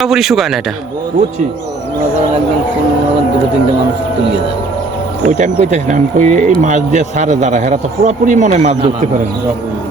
পুরোপুরি শুকায় না এটা? বুঝছি। দুটো তিনটে মানুষ তুলিয়ে যায় ওইটা আমি কইতেছি না আমি কই এই মাছ দিয়ে সারে যারা হেরা তো পুরোপুরি মনে মাছ ধরতে পারে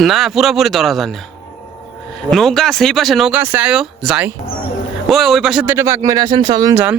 না। পুরোপুরি। ধরা যায় না। নৌকা সেই পাশে নৌকা যাই। ওই ওই পাশে তো একটা পাক মেরে আসেন চলেন যান।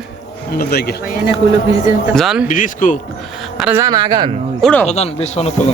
যান। ব্রিজ কো? আরে যান আগান। উড়ো প্রধান বেশ শোনো চলো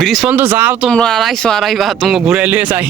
ব্রিজ পর্যন্ত যাও তোমরা আড়াইশো আড়াইবা তোমাকে ঘুরে লিয়ে যাই।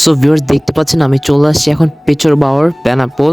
সো ভিউয়ার্স দেখতে পাচ্ছেন, আমি চলে আসছি এখন পেচর বাওয়ার প্যানাপোল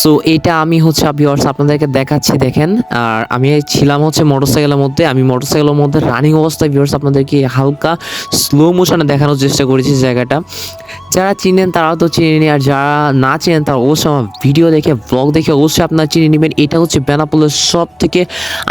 সো এটা আমি হচ্ছে ভিউয়ার্স আপনাদেরকে দেখাচ্ছি, দেখেন। আর আমি ছিলাম হচ্ছে মোটরসাইকেলের মধ্যে, আমি মোটরসাইকেলের মধ্যে রানিং অবস্থায় ভিউয়ার্স আপনাদেরকে হালকা স্লো মোশনে দেখানোর চেষ্টা করেছি জায়গাটা। যারা চিনেন, তারাও তো চিনে আর যারা না চিনেন, তারা অবশ্যই আমার ভিডিও দেখে ব্লগ দেখে অবশ্যই আপনারা চিনে নেবেন। এটা হচ্ছে বেনাপোলের সব থেকে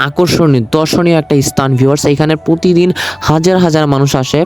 আকর্ষণীয়, দর্শনীয় একটা স্থান ভিউয়ার্স এখানে প্রতিদিন হাজার হাজার মানুষ আসে।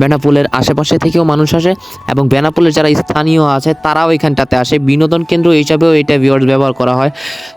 বেনাপোলের আশেপাশে থেকেও মানুষ আসে এবং বেনাপোলের যারা স্থানীয় আছে, তারাও এখানটাতে আসে। বিনোদন কেন্দ্র হিসাবেও এটা ভিউয়ার্স ব্যবহার করা হয়।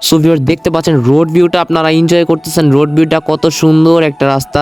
সো ভিউয়ার্স দেখতে পাচ্ছেন রোড ভিউটা আপনারা এনজয় করতেছেন রোড ভিউটা কত সুন্দর একটা রাস্তা।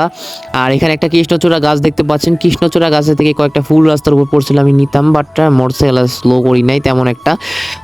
আর এখানে একটা কৃষ্ণচূড়া গাছ দেখতে পাচ্ছেন। কৃষ্ণচূড়া গাছে থেকে কয়েকটা ফুল রাস্তার উপর পড়ছিল, আমি নিতাম বাট মোটরসাইকেল স্লো করি নাই, তেমন একটা।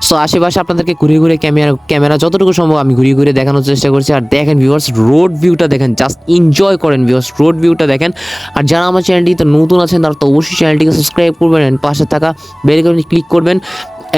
সো আশেপাশে আপনাদেরকে ঘুরে ঘুরে ক্যামেরা ক্যামেরা যতটুকু সম্ভব আমি ঘুরে ঘুরে দেখানোর চেষ্টা করছি। আর দেখেন ভিউয়ার্স রোড ভিউটা দেখেন জাস্ট এনজয় করেন ভিউয়ার্স রোড ভিউটা দেখেন। আর যারা আমার চ্যানেলটি তো নতুন আছেন, তারা তো অবশ্যই চ্যানেলটিকে সাবস্ক্রাইব করবেন and পাশে থাকা বেল আইকনে ক্লিক করবেন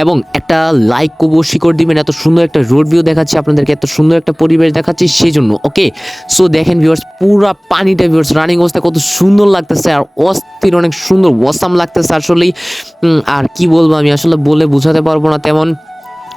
এবং একটা লাইক অবশ্যই করে দিবেন। এত সুন্দর একটা রোড ভিউ দেখাচ্ছি আপনাদেরকে, এত সুন্দর একটা পরিবেশ দেখাচ্ছি সেই জন্য ওকে সো দেখেন ভিউয়ার্স পুরো পানিটা ভিউয়ার্স রানিং অবস্থা কত সুন্দর লাগতেছে আর অস্থির, অনেক সুন্দর ওয়াসাম লাগতেছে আসলেই। আর কি বলব আমি, আসলে বলে বোঝাতে পারব না তেমন।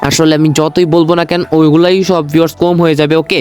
আসলে আমি যতই বলব না কেন, ওইগুলাই সব ভিউয়ার্স কম হয়ে যাবে ওকে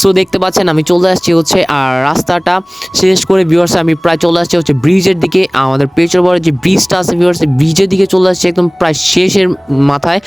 সো দেখতে পাচ্ছেন, আমি চলে আসছি হচ্ছে, আর রাস্তাটা শেষ করে ভিউয়ার্স আমি প্রায় চলে আসছি হচ্ছে ব্রিজের দিকে। আমাদের পেছর বড় যে ব্রিজটা আছে ভিউয়ার্স ব্রিজের দিকে চলে আসছি একদম প্রায় শেষের মাথায়।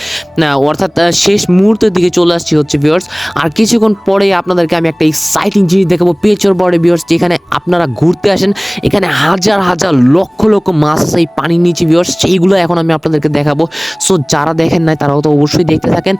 অর্থাৎ শেষ মুহূর্তের দিকে চলে আসছি হচ্ছে ভিউয়ার্স আর কিছুক্ষণ পরে আপনাদেরকে আমি একটা এক্সাইটিং জিনিস দেখাবো পেছর বড় ভিউয়ার্স যেখানে আপনারা ঘুরতে আসেন। এখানে হাজার হাজার, লক্ষ লক্ষ মাছ আছে এই পানির নিচে ভিউয়ার্স সেইগুলো এখন আমি আপনাদেরকে দেখাবো। সো যারা দেখেন নাই, তারাও তো অবশ্যই দেখতে থাকেন।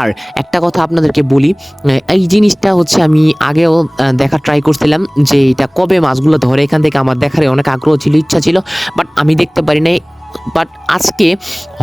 আর একটা কথা আপনাদেরকে বলি এই এই জিনিসটা হচ্ছে আমি আগেও দেখা ট্রাই করছিলাম যে এটা কবে মাছগুলো ধরে, এখান থেকে আমার দেখার অনেক আগ্রহ ছিল, ইচ্ছা ছিল বাট আমি দেখতে পারি নাই। বাট আজকে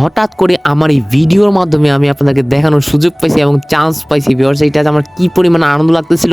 হঠাৎ করে আমার এই ভিডিওর মাধ্যমে আমি আপনাদেরকে দেখানোর সুযোগ পাইছি এবং চান্স পাইছি ভিউয়ার্স এইটাতে আমার কী পরিমাণ আনন্দ লাগতেছিল।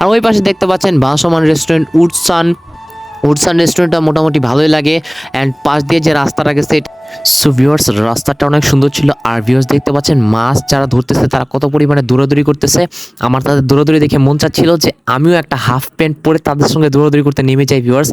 আর ওই পাশে দেখতে পাচ্ছেন ভাসমান রেস্টুরেন্ট উডসান উডসান রেস্টুরেন্টটা মোটামুটি ভালোই লাগে অ্যান্ড পাশ দিয়ে যে রাস্তাটা গেছে সো ভিউয়ার্স রাস্তাটা অনেক সুন্দর ছিল। আর ভিউয়ার্স দেখতে পাচ্ছেন, মাছ যারা ধরতেছে, তারা কত পরিমাণে দৌড়াদৌড়ি করতেছে। আমার তাদের দৌড়াদৌড়ি দেখে মন চাচ্ছিল যে আমিও একটা হাফ প্যান্ট পরে তাদের সঙ্গে দৌড়াদৌড়ি করতে নেমে যাই ভিউয়ার্স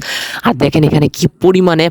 আর দেখেন এখানে কি পরিমাণে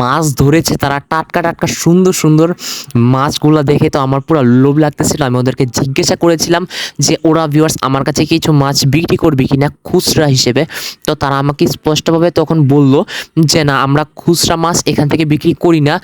মাছ ধরেছে তারা। টাটকা টাটকা, সুন্দর সুন্দর মাছগুলো দেখে তো আমার পুরো লোভ লাগতেছিল। আমি ওদেরকে জিজ্ঞাসা করেছিলাম যে, ওরা ভিউয়ার্স আমার কাছে কিছু মাছ বিক্রি করবে কিনা খুচরা হিসেবে? তো তারা আমাকে স্পষ্টভাবে তখন বলল যে, না, আমরা খুচরা মাছ এখান থেকে বিক্রি করি না।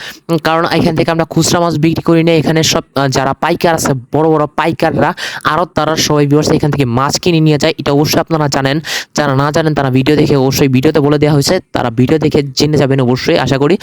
কারণ এখান থেকে আমরা খুচরা মাছ বিক্রি করি না। এখানে সব যারা পাইকার আছে, বড় বড় পাইকাররা আরও তারা সবাই ভিউয়ার্স এখান থেকে মাছ কিনে নিয়ে যায়। এটা অবশ্যই আপনারা জানেন। যারা না জানেন, তারা ভিডিও দেখে অবশ্যই ভিডিওতে বলে দেওয়া হয়েছে। তারা ভিডিও দেখে জেনে যাবেন অবশ্যই, আশা করি।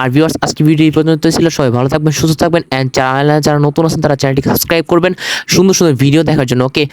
আর ভিউয়ার্স আজকে ভিডিও এই পর্যন্ত ছিল। সবাই ভালো থাকবেন, সুস্থ থাকবেন। অ্যান্ড চ্যানেলে যারা নতুন আছেন, তারা চ্যানেলটিকে সাবস্ক্রাইব করবেন। সুন্দর সুন্দর ভিডিও দেখার জন্য ওকে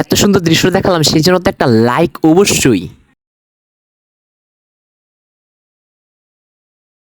এত সুন্দর দৃশ্য দেখালাম সেই জন্য তো একটা লাইক অবশ্যই।